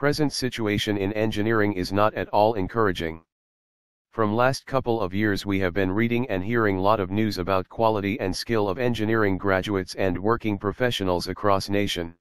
Present situation in engineering is not at all encouraging. From last couple of years we have been reading and hearing lot of news about quality and skill of engineering graduates and working professionals across nation.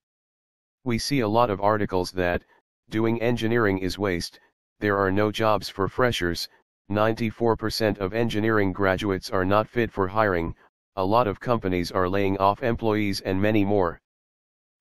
We see a lot of articles that, doing engineering is waste, there are no jobs for freshers, 94% of engineering graduates are not fit for hiring, a lot of companies are laying off employees and many more.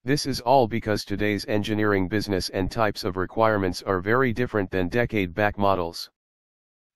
This is all because today's engineering business and types of requirements are very different than decade back models.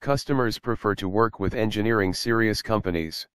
Customers prefer to work with engineering serious companies.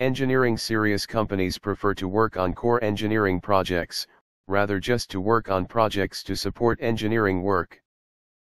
Engineering serious companies prefer to work on core engineering projects, rather just to work on projects to support engineering work.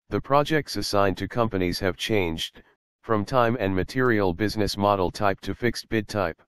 The projects assigned to companies have changed, from time and material business model type to fixed bid type.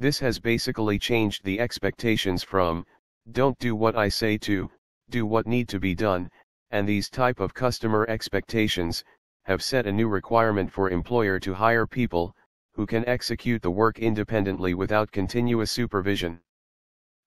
This has basically changed the expectations from, don't do what I say to, do what need to be done, and these type of customer expectations, have set a new requirement for employer to hire people, who can execute the work independently without continuous supervision.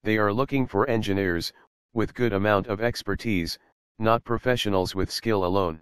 They are looking for engineers, with good amount of expertise, not professionals with skill alone.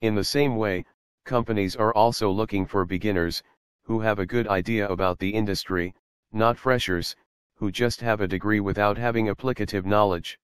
In the same way, companies are also looking for beginners, who have a good idea about the industry, not freshers, who just have a degree without having applicative knowledge.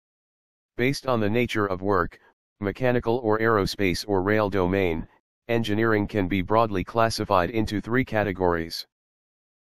Based on the nature of work, mechanical or aerospace or rail domain, engineering can be broadly classified into three categories.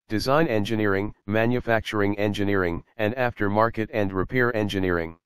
Design engineering, manufacturing engineering, and aftermarket and repair engineering.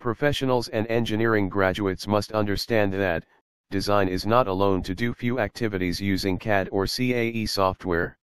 Professionals and engineering graduates must understand that, design is not alone to do few activities using CAD or CAE software.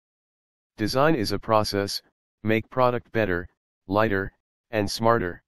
Design is a process, make product better, lighter, and smarter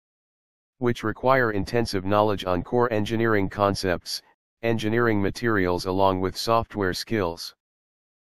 which require intensive knowledge on core engineering concepts, engineering materials along with software skills.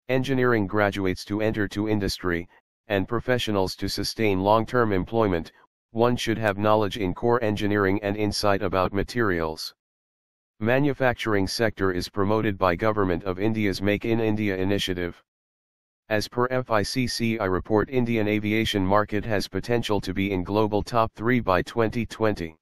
Engineering graduates to enter to industry, and professionals to sustain long-term employment, one should have knowledge in core engineering and insight about materials. Manufacturing sector is promoted by Government of India's Make in India initiative. As per FICCI report Indian aviation market has potential to be in global top 3 by 2020.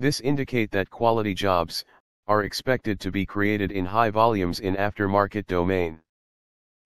This indicate that quality jobs, are expected to be created in high volumes in aftermarket domain.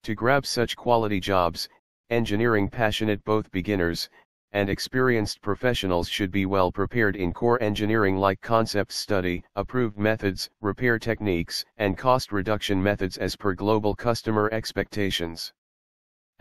To grab such quality jobs, engineering passionate both beginners, and experienced professionals should be well prepared in core engineering like concept study, approved methods, repair techniques, and cost reduction methods as per global customer expectations.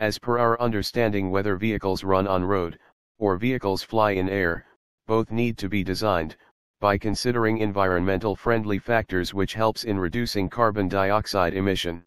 As per our understanding whether vehicles run on road, or vehicles fly in air, both need to be designed, by considering environmental friendly factors which helps in reducing carbon dioxide emission.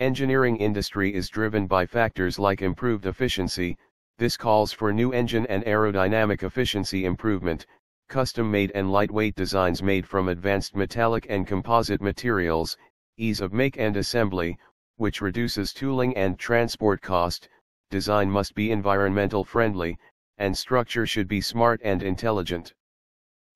Engineering industry is driven by factors like improved efficiency, this calls for new engine and aerodynamic efficiency improvement, custom-made and lightweight designs made from advanced metallic and composite materials, ease of make and assembly, which reduces tooling and transport cost, design must be environmental friendly, and structure should be smart and intelligent.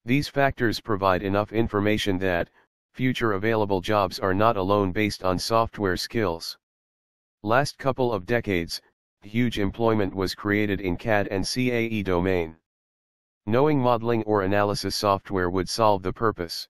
These factors provide enough information that, future available jobs are not alone based on software skills. Last couple of decades, huge employment was created in CAD and CAE domain. Knowing modeling or analysis software would solve the purpose.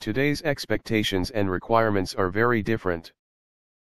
Today's expectations and requirements are very different.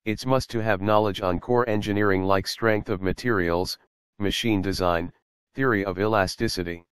It's must to have knowledge on core engineering like strength of materials, machine design, theory of elasticity.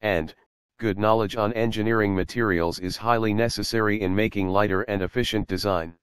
And, good knowledge on engineering materials is highly necessary in making lighter and efficient design.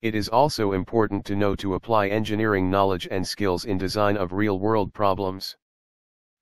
It is also important to know to apply engineering knowledge and skills in design of real-world problems.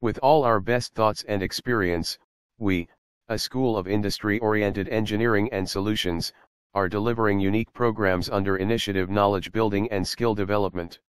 With all our best thoughts and experience, we, a school of industry-oriented engineering and solutions, are delivering unique programs under initiative knowledge building and skill development.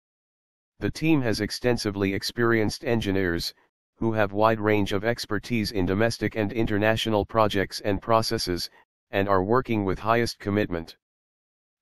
The team has extensively experienced engineers, who have wide range of expertise in domestic and international projects and processes, and are working with highest commitment.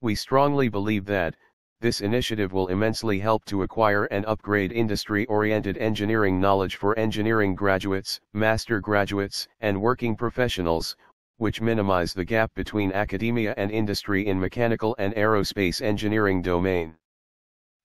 We strongly believe that, this initiative will immensely help to acquire and upgrade industry-oriented engineering knowledge for engineering graduates, master graduates, and working professionals, which minimize the gap between academia and industry in mechanical and aerospace engineering domain.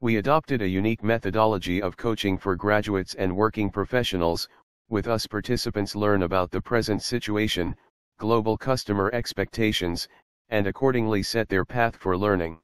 We adopted a unique methodology of coaching for graduates and working professionals, with us participants learn about the present situation, global customer expectations, and accordingly set their path for learning.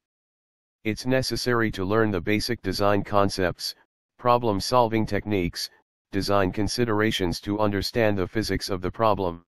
It's necessary to learn the basic design concepts, problem-solving techniques, design considerations to understand the physics of the problem.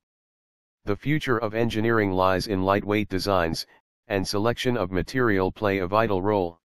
The future of engineering lies in lightweight designs, and selection of material play a vital role.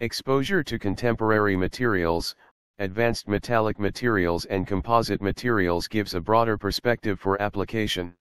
Exposure to contemporary materials, advanced metallic materials and composite materials gives a broader perspective for application.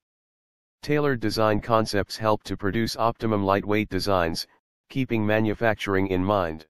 Tailored design concepts help to produce optimum lightweight designs, keeping manufacturing in mind.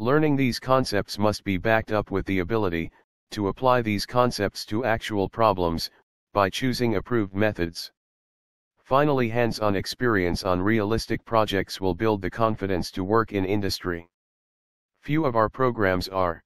Learning these concepts must be backed up with the ability, to apply these concepts to actual problems, by choosing approved methods. Finally hands-on experience on realistic projects will build the confidence to work in industry. Few of our programs are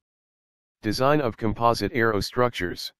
Design of composite aerostructures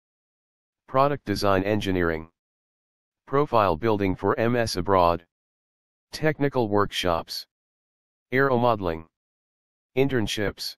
Product design engineering Profile building for MS abroad Technical workshops Aeromodeling Internships.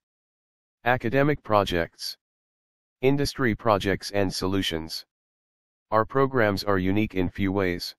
Academic projects. Industry projects and solutions. Our programs are unique in few ways.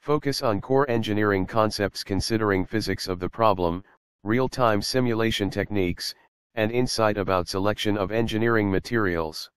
Focus on core engineering concepts considering physics of the problem, real-time simulation techniques, and insight about selection of engineering materials.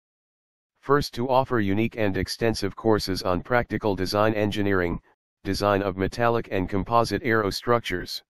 First to offer unique and extensive courses on practical design engineering, design of metallic and composite aerostructures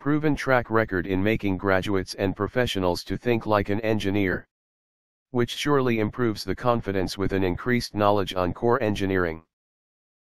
proven track record in making graduates and professionals to think like an engineer. Which surely improves the confidence with an increased knowledge on core engineering.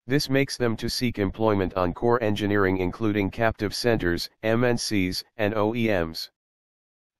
This makes them to seek employment on core engineering including captive centers, MNCs, and OEMs.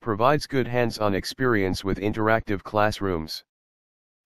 Provides good hands-on experience with interactive classrooms.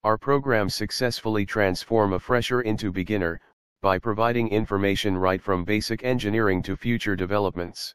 Our programs successfully transform a fresher into beginner, by providing information right from basic engineering to future developments.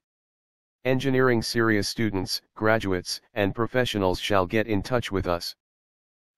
Engineering serious students, graduates, and professionals shall get in touch with us.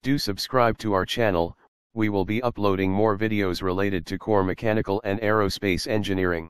Do subscribe to our channel, we will be uploading more videos related to core mechanical and aerospace engineering.